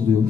kokluyor.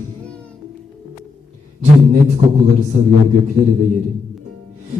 Cennet kokuları sarıyor gökleri ve yeri.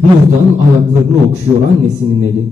Nurdan ayaklarını okşuyor annesinin eli.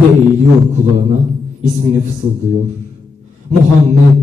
Ve eğiliyor kulağına ismini fısıldıyor. Muhammed,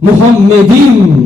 Muhammed'im!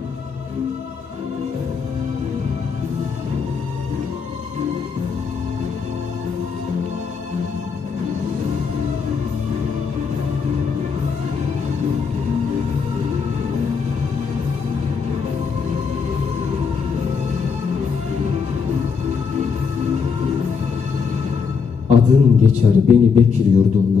Adın geçer beni Bekir yurdunda.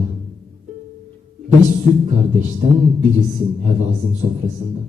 Beş süt kardeşten birisin Hevazin sofrasında.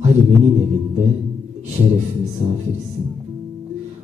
Halime'nin evinde şeref misafirisin.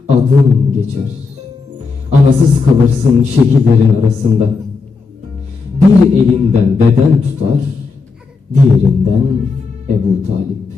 Adın geçer. Anasız kalırsın şehirlerin arasında. Bir elinden beden tutar, diğerinden Ebu Talip.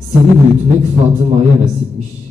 Seni büyütmek Fatıma'ya nasipmiş.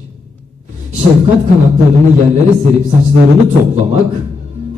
Şefkat kanatlarını yerlere serip saçlarını toplamak,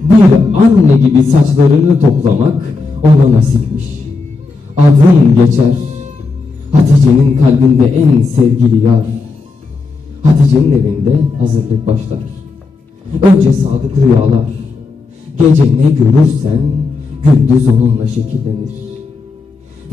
bir anne gibi saçlarını toplamak ona nasipmiş. Adın geçer, Hatice'nin kalbinde en sevgili yar. Hatice'nin evinde hazırlık başlar. Önce sadık rüyalar, gece ne görürsen gündüz onunla şekillenir.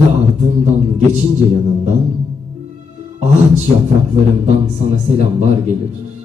Ve ardından geçince yanından ağaç yapraklarından sana selamlar gelir.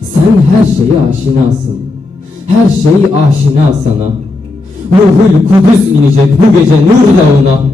Sen her şeye aşinasın. Her şey aşina sana. Ruhul Kudüs inecek bu gece nur dağına.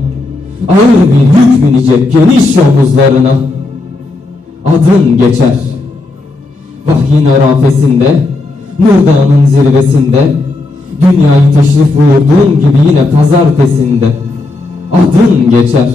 Ağır bir yük binecek geniş omuzlarına. Adın geçer. Vahyin arafesinde, Nur Dağı'nın zirvesinde, dünyayı teşrif buyurduğun gibi yine pazartesinde. Adın geçer.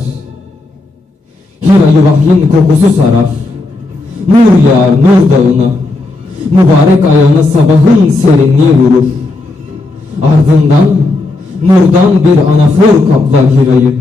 Hira'yı vahyin kokusu sarar. Nur yağar nur dağına. Mübarek ayağına sabahın serinliği vurur. Ardından nurdan bir anafor kaplar Hira'yı.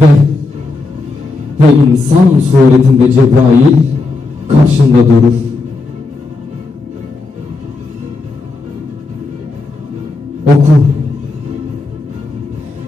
Ve ve insan suretinde Cebrail karşında durur. Oku.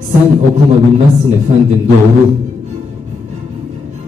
Sen okuma bilmezsin efendim doğru.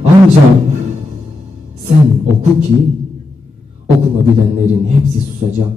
Ancak sen oku ki okuma bilenlerin hepsi susacak.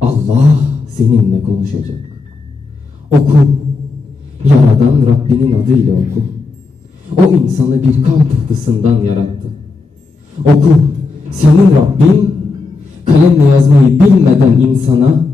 Allah seninle konuşacak. Oku. Yaradan Rabbinin adıyla oku. O insanı bir kan pıhtısından yarattı. Oku. Senin Rabbin kalemle yazmayı bilmeden insana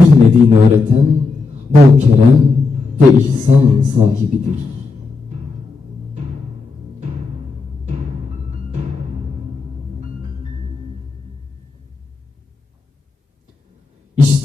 bilmediğini öğreten bol kerem ve ihsan sahibidir.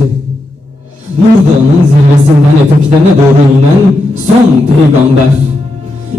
İşte Nur zirvesinden eteklerine doğru inen son peygamber.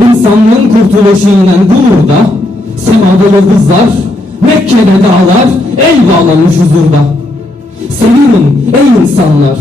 İnsanlığın kurtuluşu inen bu nurda semada yıldızlar, Mekke'de dağlar el bağlamış huzurda. Sevinin ey insanlar,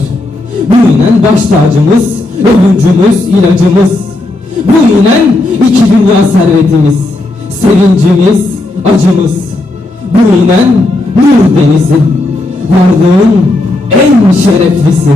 bu inen baş tacımız, övüncümüz, ilacımız. Bu inen iki dünya servetimiz, sevincimiz, acımız. Bu inen nur denizi, varlığın en şereflisi.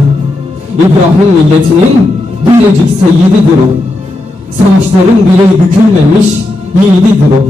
İbrahim milletinin biricik seyyididir o. Savaşların bile bükülmemiş yiğididir o.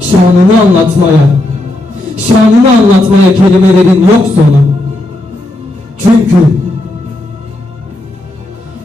Şanını anlatmaya, şanını anlatmaya kelimelerin yok sonu. Çünkü,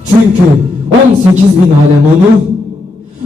çünkü 18 bin alem onu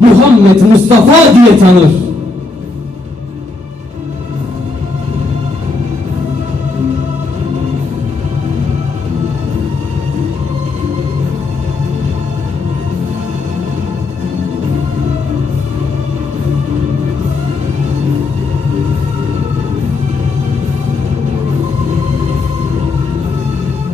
Muhammed Mustafa diye tanır.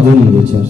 Adın geçer.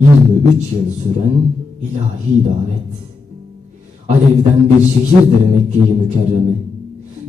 23 yıl süren ilahi davet. Alevden bir şehirdir Mekke-i Mükerreme.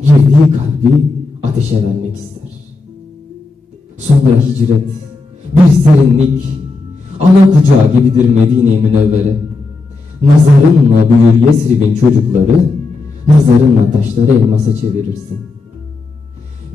Girdiği kalbi ateşe vermek ister. Sonra hicret, bir serinlik, ana kucağı gibidir Medine-i Münevvere. Nazarınla büyür Yesrib'in çocukları, nazarınla taşları elmasa çevirirsin.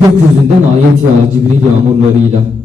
Gökyüzünden ayet yağar Cibril yağmurlarıyla.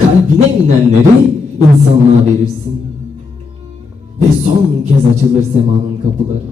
Kalbine inenleri insanlığa verirsin. Ve son kez açılır semanın kapıları.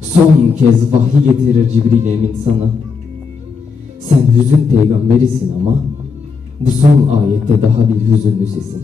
Son kez vahiy getirir Cibril emin sana. Sen hüzün peygamberisin ama bu son ayette daha bir hüzünlüsesin.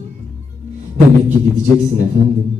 Demek ki gideceksin efendim.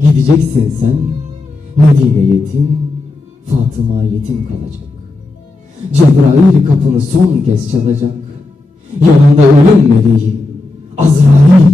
Gideceksin sen. Medine yetim, Fatıma yetim kalacak. Cebrail kapını son kez çalacak. Yanında ölüm meleği, Azrail.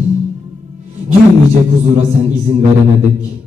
Girmeyecek huzura sen izin verene dek.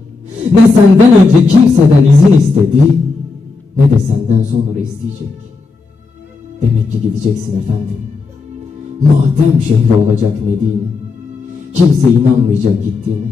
Ne senden önce kimseden izin istedi, ne de senden sonra isteyecek. Demek ki gideceksin efendim. Matem şehri olacak Medine. Kimse inanmayacak gittiğine.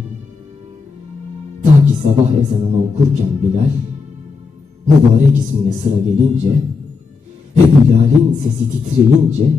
Ta ki sabah ezanını okurken Bilal, mübarek ismine sıra gelince ve Bilal'in sesi titreyince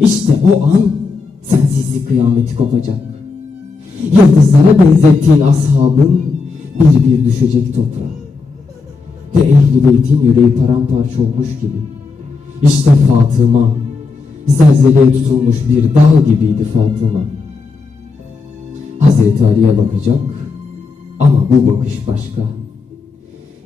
işte o an sensizlik kıyameti kopacak. Yıldızlara benzettiğin ashabın bir bir düşecek toprağa. Ve ehli beytin yüreği paramparça olmuş gibi. İşte Fatıma, zelzeleye tutulmuş bir dağ gibiydi Fatıma. Hazreti Ali'ye bakacak ama bu bakış başka.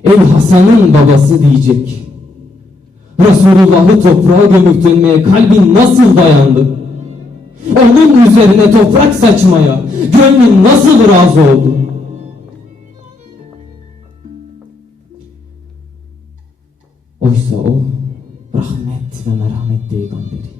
Ey Hasan'ın babası diyecek. Resulullah'ı toprağa gömüp dönmeye kalbin nasıl dayandı? Onun üzerine toprak saçmaya gönlün nasıl razı oldu? Oysa o rahmet ve merhamet peygamberi.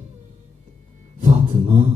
Fatıma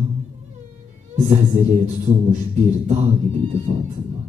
zelzeleye tutulmuş bir dağ gibiydi Fatıma.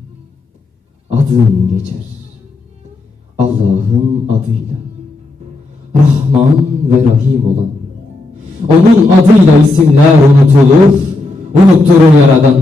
Adın geçer. Allah'ın adıyla. Rahman ve Rahim olan. Onun adıyla isimler unutulur, unutturur yaradan.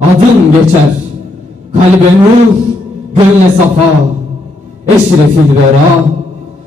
Adın geçer, kalbe nur, gönle safa. Eşrefil vera,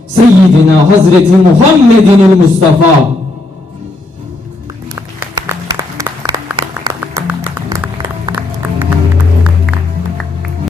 Seyyidina Hazreti Muhammedin Mustafa.